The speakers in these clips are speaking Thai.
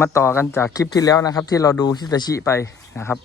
มาต่อกันจากคลิปที่แล้วนะครับ ที่เราดูฮิตาชิไปนะครับ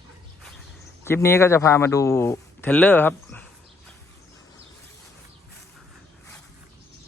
คลิปนี้ก็จะพามาดูเทเลอร์ครับ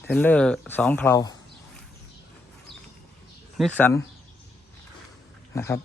เทเลอร์สองเพลานิสสันนะครับ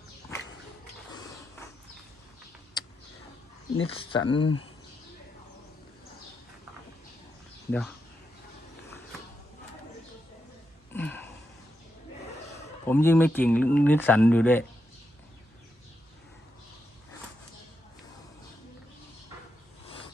นิสสันเดี๋ยว ผมยิ่งไม่กิ่งนิสันอยู่ด้วย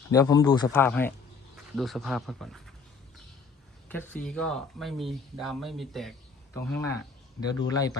เดี๋ยวผมดูสภาพให้ ดูสภาพก่อนแคทซีก็ไม่มีดามไม่มีแตกตรงข้างหน้า เดี๋ยวดูไล่ไป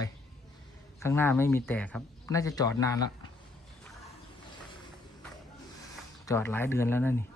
ข้างหน้าไม่มีแตกครับ น่าจะจอดนานแล้วจอดหลายเดือนแล้วนะนี่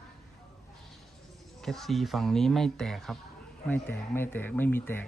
แคทซีฝั่งนี้ไม่แตกครับ ไม่แตกไม่แตกไม่มีแตก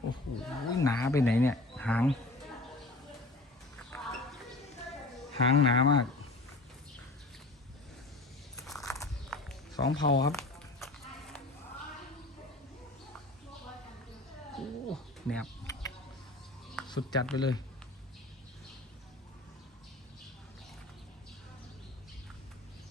โอ้โหหนาไปไหนเนี่ย หาง หางหนามาก สองเผาครับโอ้แนบสุดจัดไปเลย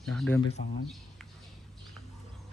เดี๋ยวเดินไปฝั่งนั้น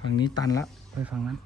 ฝั่งนี้ตันละ ไปฝั่งนั้น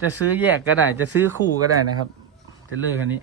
จะซื้อแยกก็ได้ จะซื้อคู่ก็ได้นะครับ จะเลิกคันนี้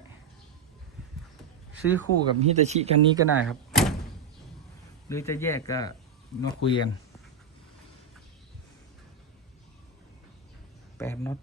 ซื้อคู่กับฮิตาชิคันนี้ก็ได้ครับ หรือจะแยกก็มาคุยกันแปดน็อต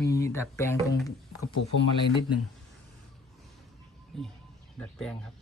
มีดัดแปลงตรงกระปุกพวงมาลัยนิดหนึ่งนี่ดัดแปลงครับ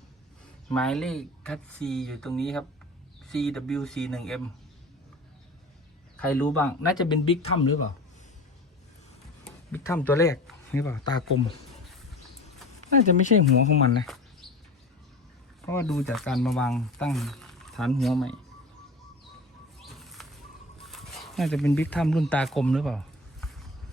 หมายเลขคัดซีอยู่ตรงนี้ครับ CWC 1 M ใครรู้บ้าง น่าจะเป็นบิ๊กทัมหรือเปล่า บิ๊กทัมตัวแรกนี่เปล่าตากลม น่าจะไม่ใช่หัวของมันนะ เพราะว่าดูจากการมาวางตั้งฐานหัวใหม่ น่าจะเป็นบิ๊กทัมรุ่นตากลมหรือเปล่า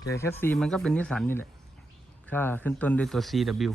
แต่แคสซีมันก็เป็นนิสันนี่แหละ ค่าขึ้นต้นด้วยตัว CW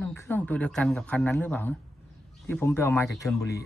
มันเครื่องตัวเดียวกันกับคันนั้นหรือเปล่า ที่ผมไปเอามาจากชนบุรี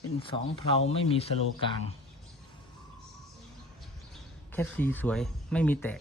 เป็นสองเพลาไม่มีสโลกลางแคสซีสวยไม่มีแตก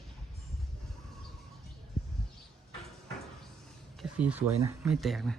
แคสซีสวยนะ ไม่แตกนะ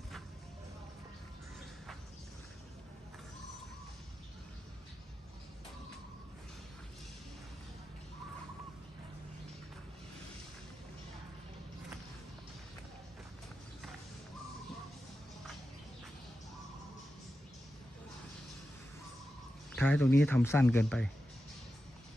ท้ายตรงนี้ทำสั้นเกินไป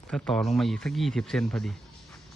ถ้าต่อลงมาอีกสักยี่สิบเซนพอดี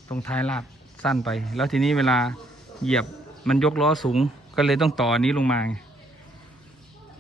ตรงท้ายลาดสั้นไป แล้วทีนี้เวลาเหยียบมันยกล้อสูงก็เลยต้องต่อนนี้ลงมาไง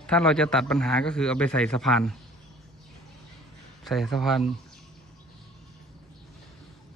ถ้าเราจะตัดปัญหาก็คือเอาไปใส่สะพาน ใส่สะพาน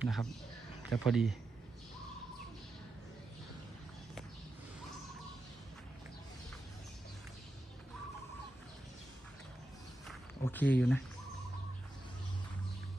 นะครับ จะพอดี โอเคอยู่นะ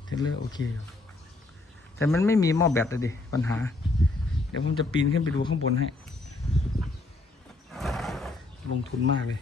เทเลอร์โอเคอยู่แต่มันไม่มีหม้อแบตเลยดิปัญหา เดี๋ยวผมจะปีนขึ้นไปดูข้างบนให้ ลงทุนมากเลย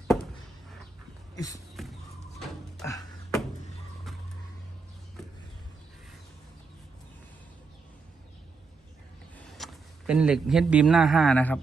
เป็นเหล็กเฮดบีมหน้าห้านะครับ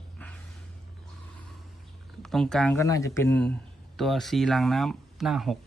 ตรงกลางก็น่าจะเป็นตัวซีรางน้ำหน้าหก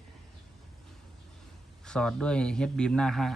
อดด้วยเฮดบีมหน้าห้า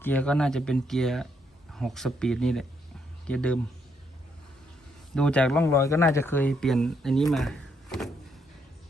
เกียร์ก็น่าจะเป็นเกียร์หกสปีดนี่แหละ เกียร์เดิม ดูจากร่องรอยก็น่าจะเคยเปลี่ยนอันนี้มา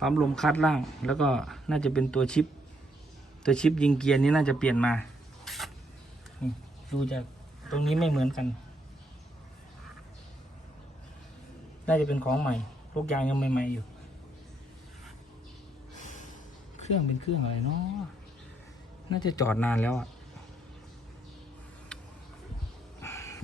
ปั๊มลมคัดล่าง แล้วก็น่าจะเป็นตัวชิป ตัวชิปยิงเกียร์นี้น่าจะเปลี่ยนมา ดูจากตรงนี้ไม่เหมือนกัน น่าจะเป็นของใหม่ ลูกยางยังใหม่ๆอยู่ เครื่องเป็นเครื่องอะไรเนาะน่าจะจอดนานแล้วอะ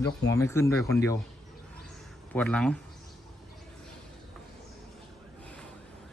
ยกหัวไม่ขึ้นด้วยคนเดียว ปวดหลัง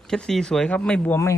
เคสซีสวยครับ ไม่บวมไม่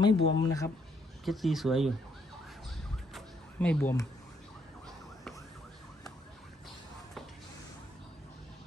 ไม่บวมนะครับเคสซีสวยอยู่ ไม่บวม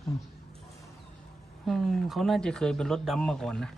อืมอืม เขาน่าจะเคยเป็นรถดำมาก่อนนะ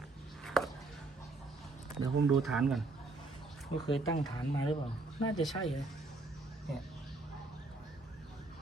เดี๋ยวผมดูฐานก่อนว่าเคยตั้งฐานมาหรือเปล่า น่าจะใช่เลยเนี่ย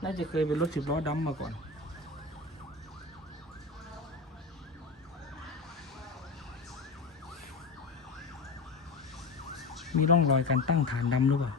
น่าจะเคยเป็นรถสิบล้อดำมาก่อนมีร่องรอยการตั้งฐานดำหรือเปล่า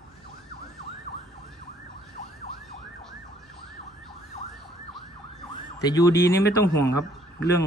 แต่ยูดีนี่ไม่ต้องห่วงครับ เรื่อง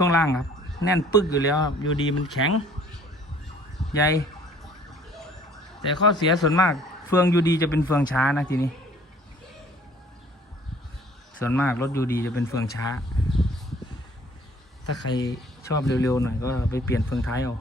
ช่วงล่างครับ แน่นปึกอยู่แล้วครับยูดีมันแข็ง ใหญ่ แต่ข้อเสียส่วนมาก เฟืองยูดีจะเป็นเฟืองช้านะทีนี้ ส่วนมากรถยูดีจะเป็นเฟืองช้า ถ้าใครชอบเร็วๆหน่อยก็ไปเปลี่ยนเฟืองท้ายเอา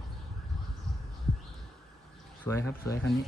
สวยครับสวยคันนี้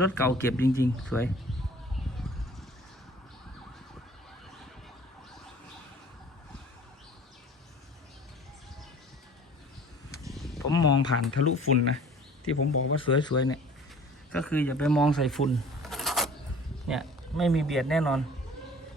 รถเก่าเก็บจริง ๆ สวย มองผ่านทะลุฝุ่นนะที่ผมบอกว่าสวยๆเนี่ย ก็คืออย่าไปมองใส่ฝุ่น เนี่ยไม่มีเบียดแน่นอน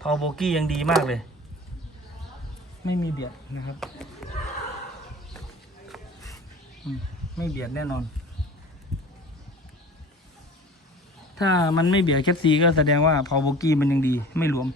พอโบกี้ยังดีมากเลย ไม่มีเบียดนะครับไม่เบียดแน่นอน ถ้ามันไม่เบียดแคปซีก็แสดงว่าพอโบกี้มันยังดีไม่รวม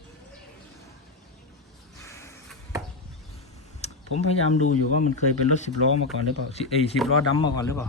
ผมพยายามดูอยู่ว่ามันเคยเป็นรถสิบล้อมาก่อนหรือเปล่าสิเอสิบล้อดำมาก่อนหรือเปล่า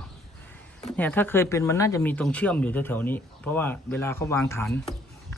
เนี่ยถ้าเคยเป็นมันน่าจะมีตรงเชื่อมอยู่แถวๆนี้ เพราะว่าเวลาเขาวางฐาน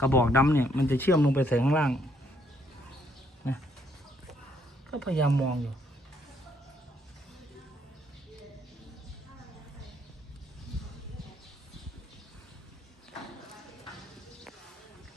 กระบอกดำเนี่ยมันจะเชื่อมลงไปใส่ข้างล่างนะก็พยายามมองอยู่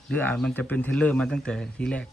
หรืออาจมันจะเป็นเทเลอร์มาตั้งแต่ทีแรก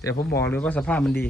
แต่ผมบอกเลยว่าสภาพมันดี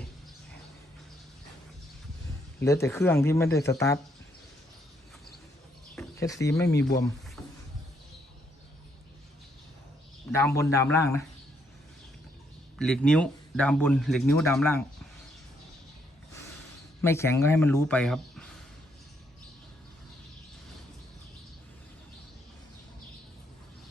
เหลือแต่เครื่องที่ไม่ได้สตาร์ทแคสซีไม่มีบวม ดามบนดามล่างนะ เหล็กนิ้ว ดามบนเหล็กนิ้วดามล่าง ไม่แข็งก็ให้มันรู้ไปครับ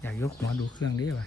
อยากยกหัวดูเครื่องดิวะ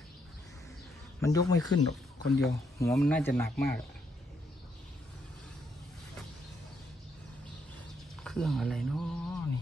มันยกไม่ขึ้นหรอกคนเดียว หัวมันน่าจะหนักมาก เค รื่องอะไรเนาะนี่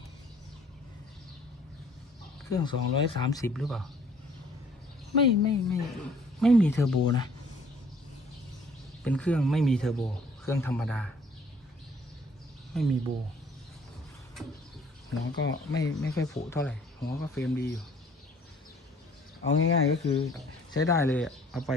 เครื่องสองร้อยสามสิบหรือเปล่า ไม่ไม่ไม่ไม่มีเทอร์โบนะ เป็นเครื่องไม่มีเทอร์โบ เครื่องธรรมดา ไม่มีโบหัวก็ไม่ไม่ค่อยผุเท่าไหร่หัวก็เฟรมดีอยู่ เอาง่ายๆก็คือใช้ได้เลยเอาไป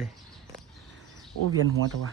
โอ้เวียนหัวแตัว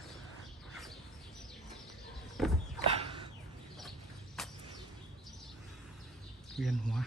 เวียนหัว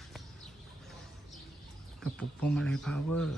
กระปุกพวงมาลัยพาวเวอร์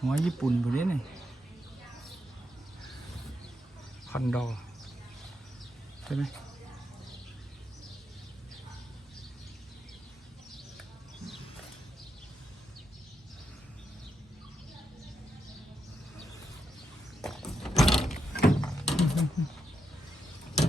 หัวญี่ปุ่นอยู่เนี่ยนี่คอนโดใช่ไหม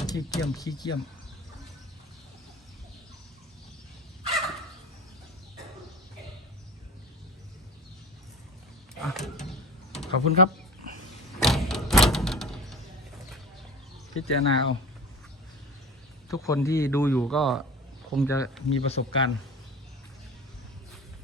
ขี้เกียมขี้เกียม ขอบ คุณครับ พิจารณาเอา ทุกคนที่ดูอยู่ก็คงจะมีประสบการณ์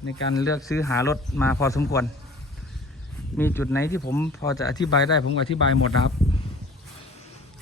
ในการเลือกซื้อหารถมาพอสมควร มีจุดไหนที่ผมพอจะอธิบายได้ผมอธิบายหมดนะครับ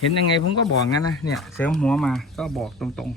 เห็นยังไงผมก็บอกงั้นนะเนี่ยเสียงหัวมาก็บอกตรง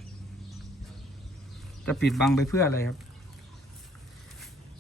ๆ จะปิดบังไปเพื่ออะไรครับ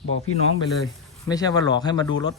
บอกพี่น้องไปเลย ไม่ใช่ว่าหลอกให้มาดูรถ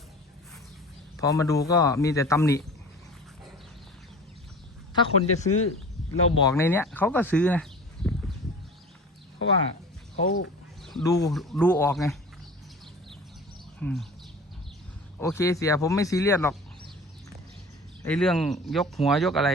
พอมาดูก็มีแต่ตำหนิ ถ้าคนจะซื้อเราบอกในเนี้ยเขาก็ซื้อนะ เพราะว่าเขาดูดูออกไงโอเคเสียผมไม่ซีเรียสหรอกไอเรื่องยกหัวยกอะไร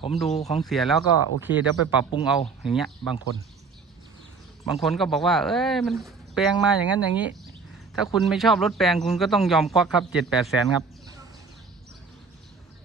ผมดูของเสียแล้วก็โอเคเดี๋ยวไปปรับปรุงเอาอย่างเงี้ย บางคน บางคนก็บอกว่า เอ้ยมันแปลงมาอย่างนั้นอย่างนี้ ถ้าคุณไม่ชอบรถแปลงคุณก็ต้องยอมควักครับเจ็ดแปดแสนครับ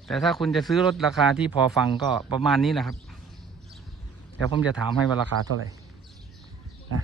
แต่ถ้าคุณจะซื้อรถราคาที่พอฟังก็ประมาณนี้แหละครับ เดี๋ยวผมจะถามให้ว่าราคาเท่าไหร่นะ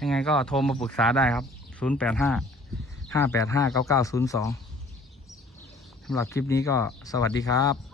ยังไงก็โทรมาปรึกษาได้ครับ0 8 5 5 8 5 9 9 0 2สำหรับคลิปนี้ก็สวัสดีครับ